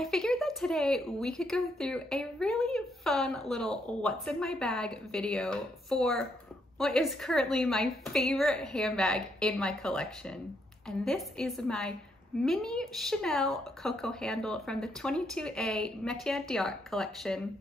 I figured that today we could go through a really fun little what's in my bag video for what is currently my favorite handbag in my collection. And this is my mini Chanel Coco handle from the 22A Métier d'Art collection.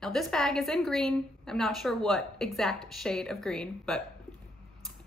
Now this bag is in green. I'm not sure what exact shade of green, but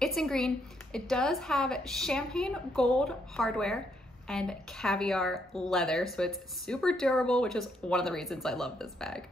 it's in green. It does have champagne gold hardware and caviar leather. So it's super durable, which is one of the reasons I love this bag.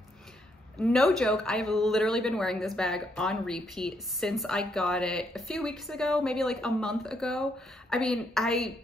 No joke, I have literally been wearing this bag on repeat since I got it a few weeks ago, maybe like a month ago. I mean, I,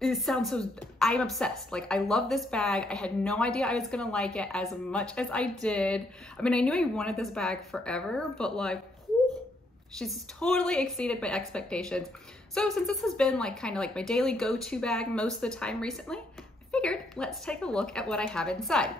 it sounds so, I'm obsessed. Like I love this bag. I had no idea I was gonna like it as much as I did. I mean, I knew I wanted this bag forever, but like, whew, she's totally exceeded my expectations. So since this has been like kind of like my daily go-to bag most of the time recently, I figured let's take a look at what I have inside.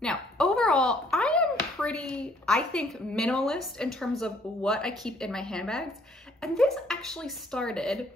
Now, overall, I am pretty, I think, minimalist in terms of what I keep in my handbags. And this actually started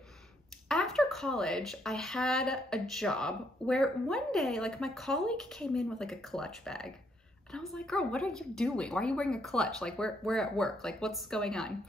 after college, I had a job where one day, like my colleague came in with like a clutch bag. And I was like, girl, what are you doing? Why are you wearing a clutch? Like we're, we're at work, like what's going on?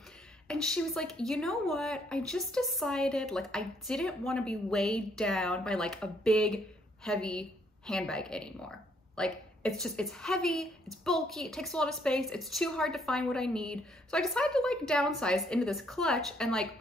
And she was like, you know what? I just decided like I didn't want to be weighed down by like a big, heavy handbag anymore. Like it's just, it's heavy, it's bulky, it takes a lot of space, it's too hard to find what I need. So I decided to like downsize into this clutch and like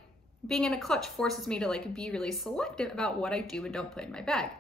being in a clutch forces me to like be really selective about what I do and don't put in my bag.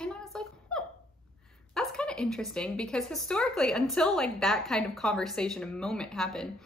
And I was like, oh, that's kind of interesting because historically, until like that kind of conversation and moment happened,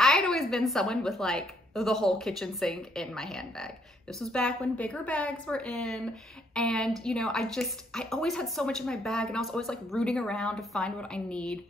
I'd always been someone with like the whole kitchen sink in my handbag. This was back when bigger bags were in and you know, I just, I always had so much in my bag and I was always like rooting around to find what I need.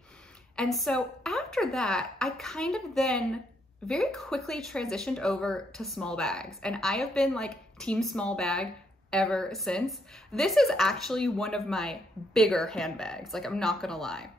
And so after that, I kind of then very quickly transitioned over to small bags and I have been like team small bag ever since. This is actually one of my bigger handbags, like I'm not gonna lie.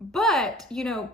But, you know,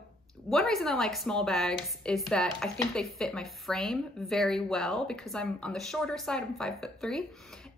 one reason I like small bags is that I think they fit my frame very well because I'm on the shorter side, I'm five foot three.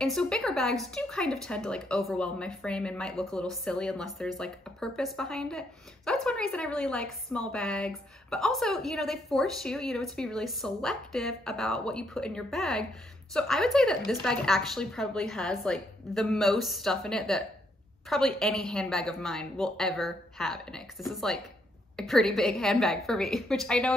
And so bigger bags do kind of tend to like overwhelm my frame and might look a little silly unless there's like a purpose behind it. So that's one reason I really like small bags, but also, you know, they force you, you know, to be really selective about what you put in your bag. So I would say that this bag actually probably has like the most stuff in it that probably any handbag of mine will ever have in it. Cause this is like a pretty big handbag for me, which I know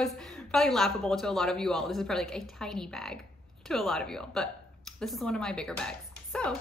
is probably laughable to a lot of you all. This is probably like a tiny bag to a lot of you all, but this is one of my bigger bags. So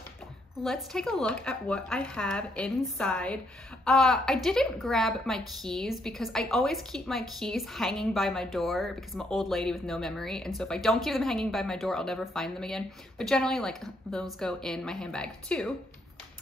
let's take a look at what I have inside. Uh, I didn't grab my keys because I always keep my keys hanging by my door because I'm an old lady with no memory. And so if I don't keep them hanging by my door, I'll never find them again. But generally like those go in my handbag too.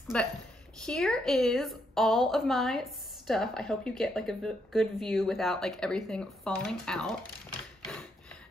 But here is all of my stuff. I hope you get like a good view without like everything falling out.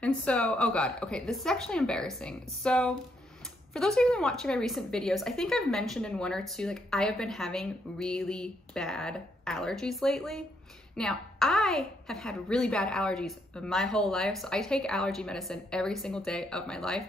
And so, oh God, okay, this is actually embarrassing. So for those of you who've been watching my recent videos, I think I've mentioned in one or two, like I have been having really bad allergies lately. Now, I have had really bad allergies my whole life, so I take allergy medicine every single day of my life.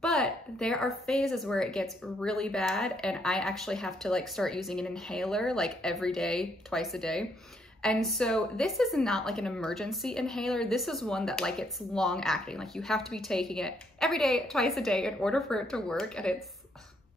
But there are phases where it gets really bad and I actually have to like start using an inhaler like every day, twice a day. And so this is not like an emergency inhaler. This is one that like it's long acting. Like you have to be taking it every day, twice a day in order for it to work. And it's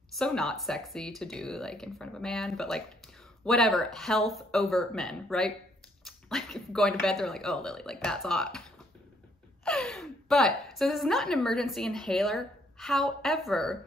so not sexy to do like in front of a man, but like whatever, health over men, right? Like going to bed, they're like, oh, Lily, like that's hot. but so this is not an emergency inhaler. However,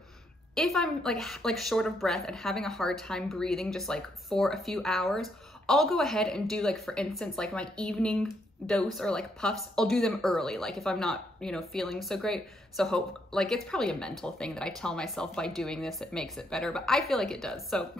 if I'm like like short of breath and having a hard time breathing just like for a few hours, I'll go ahead and do like, for instance, like my evening dose or like puffs, I'll do them early, like if I'm not, you know, feeling so great. So hope, like it's probably a mental thing that I tell myself by doing this, it makes it better, but I feel like it does. So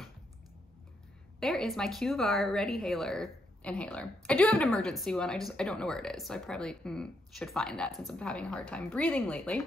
there is my QVAR RediHaler inhaler. I do have an emergency one, I just, I don't know where it is. So I probably mm, should find that since I'm having a hard time breathing lately.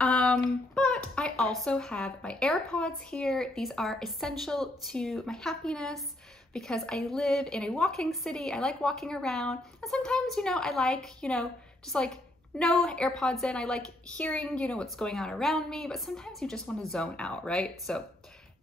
Um, but I also have my AirPods here. These are essential to my happiness because I live in a walking city. I like walking around. And sometimes, you know, I like, you know, just like no AirPods in. I like hearing, you know, what's going on around me, but sometimes you just want to zone out, right? So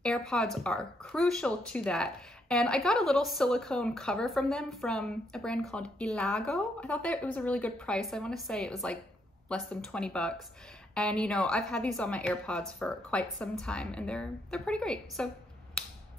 AirPods are crucial to that. And I got a little silicone cover from them from a brand called Elago. I thought that it was a really good price. I want to say it was like less than 20 bucks. And you know, I've had these on my AirPods for quite some time and they're they're pretty great. So,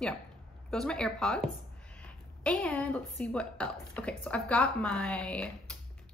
you know, those are my AirPods. And let's see what else. Okay, so I've got my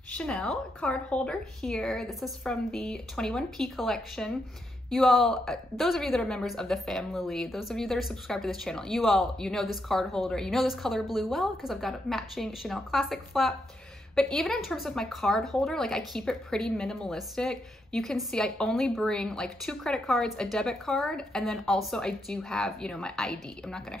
Chanel card holder here. This is from the 21P collection. You all, uh, those of you that are members of the family, those of you that are subscribed to this channel, you all, you know this card holder, you know this color blue well because I've got a matching Chanel Classic flap. But even in terms of my card holder, like I keep it pretty minimalistic. You can see I only bring like two credit cards, a debit card, and then also I do have, you know, my ID. I'm not gonna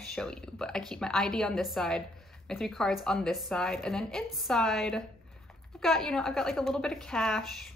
show you, but I keep my ID on this side, my three cards on this side, and then inside, I've got, you know, I've got like a little bit of cash,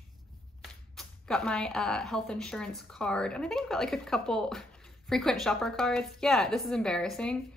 got my uh, health insurance card, and I think I've got like a couple frequent shopper cards. Yeah, this is embarrassing.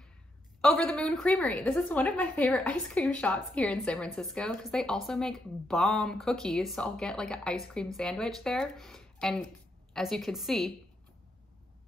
Over the Moon Creamery. This is one of my favorite ice cream shops here in San Francisco because they also make bomb cookies. So I'll get like an ice cream sandwich there. And as you can see,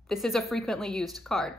this is a frequently used card.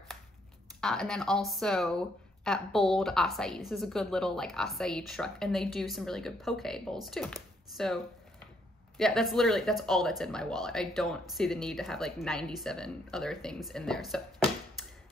Uh, and then also at Bold Acai. This is a good little like acai truck and they do some really good poke bowls too. So yeah, that's literally, that's all that's in my wallet. I don't see the need to have like 97 other things in there. So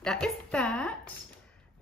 that is that.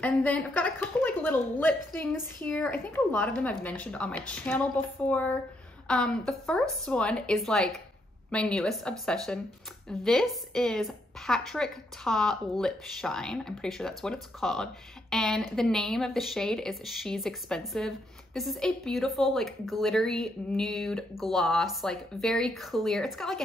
And then I've got a couple like little lip things here. I think a lot of them I've mentioned on my channel before. Um, the first one is like my newest obsession. This is Patrick Ta Lip Shine. I'm pretty sure that's what it's called. And the name of the shade is She's Expensive. This is a beautiful like glittery nude gloss, like very clear. It's got like a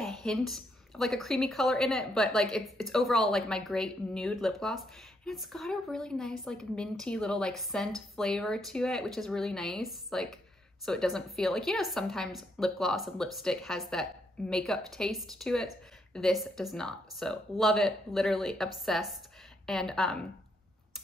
hint of like a creamy color in it, but like it's, it's overall like my great nude lip gloss. It's got a really nice like minty little like scent flavor to it, which is really nice. Like, so it doesn't feel like, you know, sometimes lip gloss and lipstick has that makeup taste to it. This does not. So love it, literally obsessed. And um,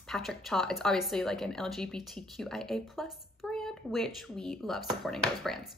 Patrick Ta, it's obviously like an LGBTQIA plus brand, which we love supporting those brands.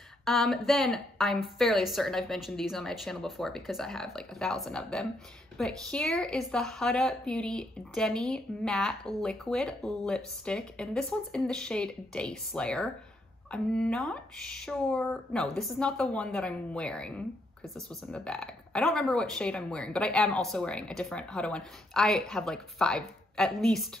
Um, then I'm fairly certain I've mentioned these on my channel before because I have like a thousand of them. But here is the Huda Beauty Demi Matte Liquid Lipstick. And this one's in the shade Day Slayer. I'm not sure. No, this is not the one that I'm wearing because this was in the bag. I don't remember what shade I'm wearing, but I am also wearing a different Huda one. I have like five, at least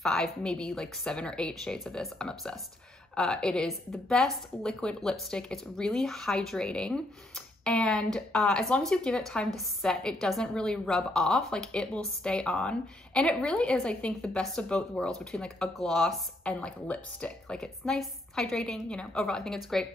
five, maybe like seven or eight shades of this. I'm obsessed. Uh, it is the best liquid lipstick. It's really hydrating. And uh, as long as you give it time to set, it doesn't really rub off, like it will stay on. And it really is, I think, the best of both worlds between like a gloss and like a lipstick. Like it's nice, hydrating, you know, overall, I think it's great.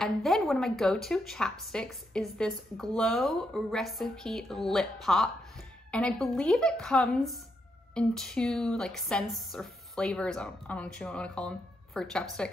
And then one of my go-to chapsticks is this Glow Recipe Lip Pop. And I believe it comes in two like scents or flavors. I don't, I don't know what you want to call them for chapstick.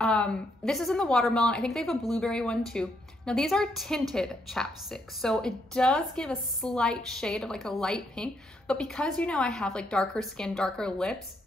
Um, this is in the watermelon. I think they have a blueberry one too. Now these are tinted chapsticks, so it does give a slight shade of like a light pink, but because you know I have like darker skin, darker lips,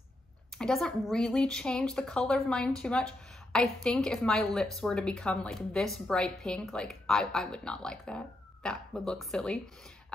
it doesn't really change the color of mine too much. I think if my lips were to become like this bright pink, like I, I would not like that. That would look silly.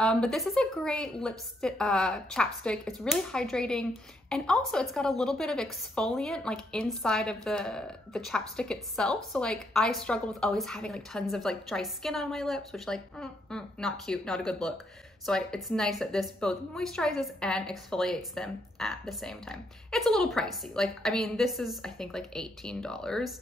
Um, but this is a great lipstick, uh, chapstick. It's really hydrating. And also it's got a little bit of exfoliant like inside of the, the chapstick itself. So like I struggle with always having like tons of like dry skin on my lips, which like, mm, mm, not cute, not a good look. So I, it's nice that this both moisturizes and exfoliates them at the same time. It's a little pricey. Like, I mean, this is, I think like $18.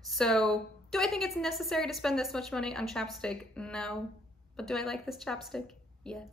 So do I think it's necessary to spend this much money on chapstick? No. But do I like this chapstick? Yes.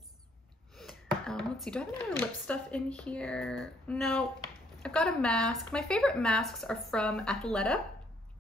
Um, let's see, do I have any other lip stuff in here? No, I've got a mask. My favorite masks are from Athleta.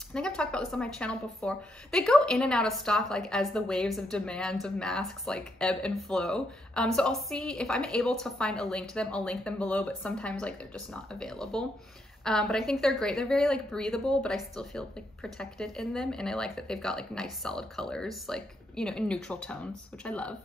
I think I've talked about this on my channel before. They go in and out of stock like as the waves of demand of masks like ebb and flow. Um, so I'll see if I'm able to find a link to them, I'll link them below, but sometimes like they're just not available. Um, but I think they're great. They're very like breathable, but I still feel like protected in them. And I like that they've got like nice solid colors, like, you know, in neutral tones, which I love.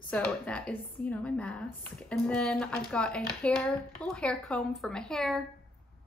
So that is, you know, my mask. And then I've got a hair, little hair comb for my hair.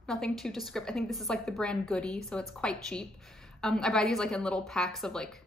Nothing too descriptive. I think this is like the brand Goody, so it's quite cheap. Um, I buy these like in little packs of like,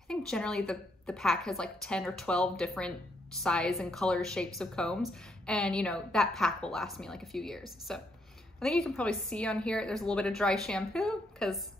I think generally the, the pack has like 10 or 12 different size and color shapes of combs. And you know, that pack will last me like a few years. So I think you can probably see on here, there's a little bit of dry shampoo because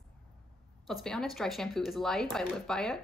let's be honest, dry shampoo is life. I live by it.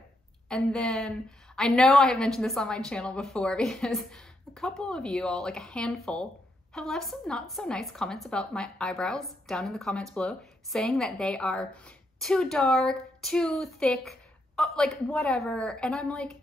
And then I know I have mentioned this on my channel before because a couple of you all, like a handful, have left some not so nice comments about my eyebrows down in the comments below, saying that they are too dark, too thick, uh, like whatever. And I'm like,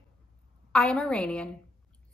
I am Iranian.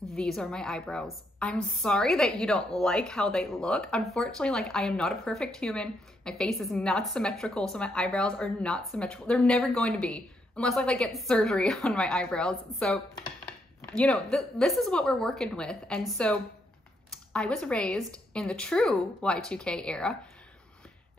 These are my eyebrows. I'm sorry that you don't like how they look. Unfortunately, like I am not a perfect human. My face is not symmetrical, so my eyebrows are not symmetrical. They're never going to be, unless I like get surgery on my eyebrows. So, you know, th this is what we're working with. And so I was raised in the true Y2K era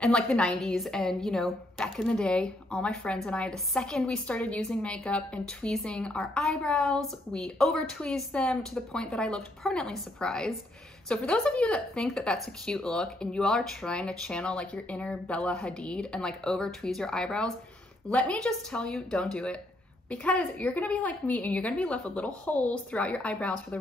and like the 90s and you know back in the day all my friends and I the second we started using makeup and tweezing our eyebrows we over tweezed them to the point that I looked permanently surprised so for those of you that think that that's a cute look and you all are trying to channel like your inner Bella Hadid and like over tweeze your eyebrows let me just tell you don't do it because you're gonna be like me and you're gonna be left with little holes throughout your eyebrows for the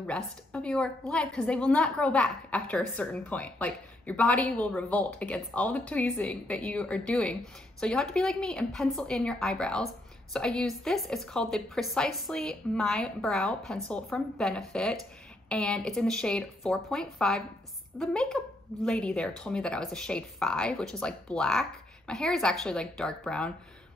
rest of your life because they will not grow back after a certain point like your body will revolt against all the tweezing that you are doing. So you'll have to be like me and pencil in your eyebrows. So I use this, it's called the Precisely My Brow Pencil from Benefit, and it's in the shade 4.5. The makeup lady there told me that I was a shade five, which is like black. My hair is actually like dark brown.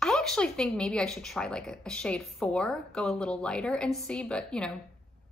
I actually think maybe I should try like a, a shade four, go a little lighter and see, but you know,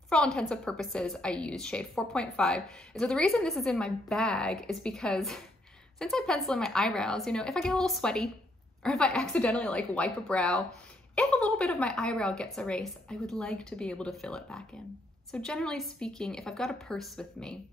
for all intensive purposes, I use shade 4.5. So the reason this is in my bag is because since I pencil in my eyebrows, you know, if I get a little sweaty or if I accidentally like wipe a brow, if a little bit of my eyebrow gets erased, I would like to be able to fill it back in. So generally speaking, if I've got a purse with me,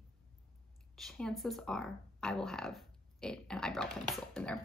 chances are I will have a, an eyebrow pencil in there.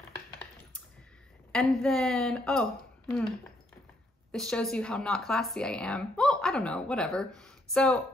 And then, oh, hmm, this shows you how not classy I am. Well, I don't know, whatever. So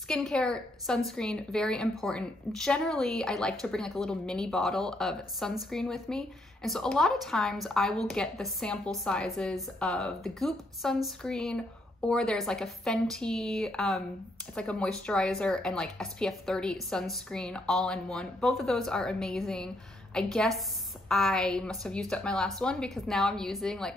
skincare, sunscreen, very important. Generally, I like to bring like a little mini bottle of sunscreen with me. And so a lot of times I will get the sample sizes of the Goop sunscreen or there's like a Fenty, um, it's like a moisturizer and like SPF 30 sunscreen all in one. Both of those are amazing. I guess I must have used up my last one because now I'm using like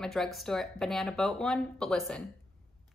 my drugstore banana boat one. But listen,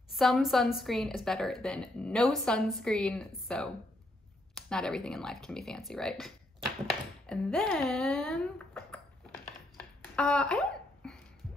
some sunscreen is better than no sunscreen. So not everything in life can be fancy, right? And then, uh, I don't,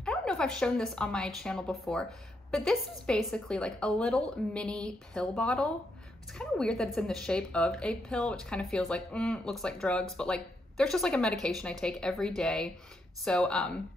I don't know if I've shown this on my channel before, but this is basically like a little mini pill bottle. It's kind of weird that it's in the shape of a pill, which kind of feels like, mm, looks like drugs, but like there's just like a medication I take every day. So um,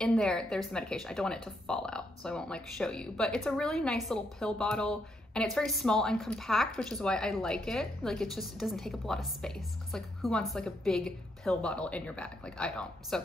in there, there's the medication. I don't want it to fall out, so I won't like show you, but it's a really nice little pill bottle and it's very small and compact, which is why I like it. Like it just it doesn't take up a lot of space. Cause like who wants like a big pill bottle in your bag? Like I don't. So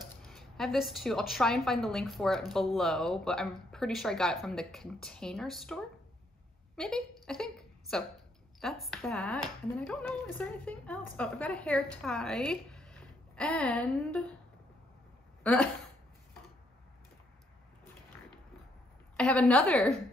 I have this too. I'll try and find the link for it below, but I'm pretty sure I got it from the container store. Maybe, I think. So that's that. And then I don't know, is there anything else? Oh, I've got a hair tie and I have another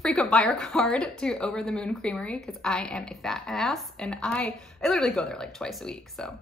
frequent buyer card to Over the Moon Creamery because I am a fat ass and I, I literally go there like twice a week. So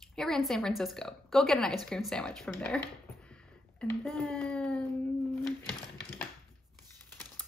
if you're in San Francisco, go get an ice cream sandwich from there. And then,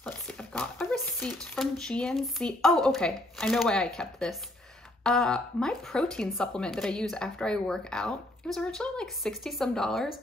let's see, got a receipt from GNC. Oh, okay, I know why I kept this. Uh, my protein supplement that I use after I work out, it was originally like 60 some dollars.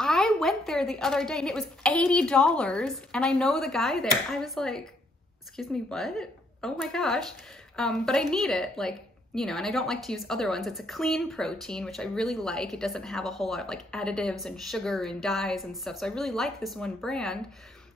I went there the other day and it was $80 and I know the guy there. I was like, excuse me, what? Oh my gosh. Um, but I need it, like, you know, and I don't like to use other ones. It's a clean protein, which I really like. It doesn't have a whole lot of like additives and sugar and dyes and stuff. So I really like this one brand.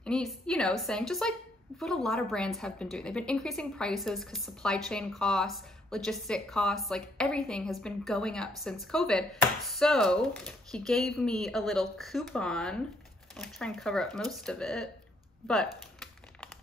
And he's, you know, saying just like what a lot of brands have been doing. They've been increasing prices because supply chain costs, logistic costs, like everything has been going up since COVID. So he gave me a little coupon. I'll try and cover up most of it, but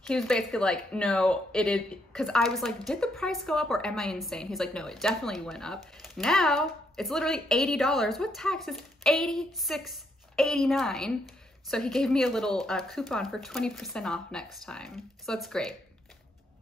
he was basically like, no, it is, because I was like, did the price go up or am I insane? He's like, no, it definitely went up. Now it's literally $80. What tax is 86.89? So he gave me a little uh, coupon for 20% off next time. So that's great.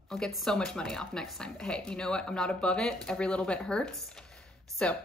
I'll get so much money off next time. But hey, you know what? I'm not above it. Every little bit hurts. So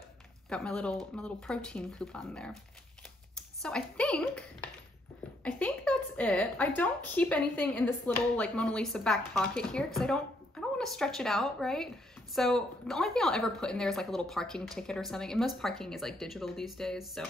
got my little, my little protein coupon there. So I think, I think that's it. I don't keep anything in this little like Mona Lisa back pocket here because I don't, I don't want to stretch it out, right? So the only thing I'll ever put in there is like a little parking ticket or something. And most parking is like digital these days. So,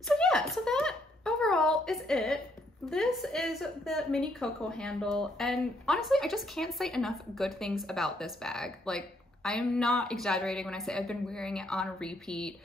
so yeah, so that overall is it. This is the mini Coco handle. And honestly, I just can't say enough good things about this bag. Like I am not exaggerating when I say I've been wearing it on repeat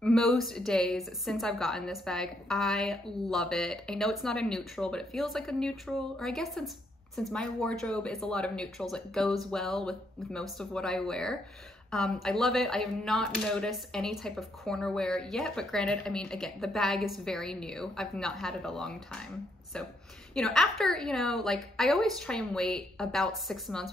most days since I've gotten this bag. I love it. I know it's not a neutral, but it feels like a neutral, or I guess since since my wardrobe is a lot of neutrals, it goes well with, with most of what I wear. Um, I love it. I have not noticed any type of corner wear yet, but granted, I mean, again, the bag is very new. I've not had it a long time. So, you know, after, you know, like I always try and wait about six months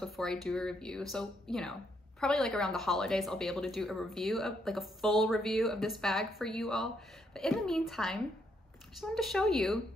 before I do a review. So, you know, probably like around the holidays, I'll be able to do a review of like a full review of this bag for you all. But in the meantime, I just wanted to show you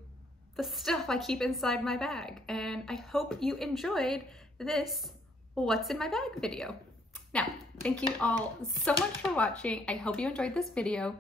the stuff I keep inside my bag. And I hope you enjoyed this what's in my bag video. Now, thank you all so much for watching. I hope you enjoyed this video.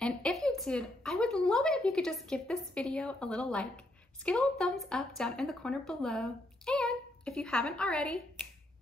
And if you did, I would love it if you could just give this video a little like. Just give a little thumbs up down in the corner below. And if you haven't already,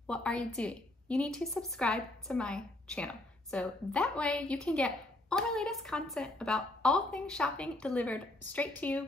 what are you doing? You need to subscribe to my channel. So that way you can get all my latest content about all things shopping delivered straight to you.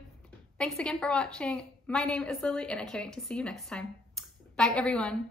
Thanks again for watching. My name is Lily and I can't wait to see you next time. Bye everyone.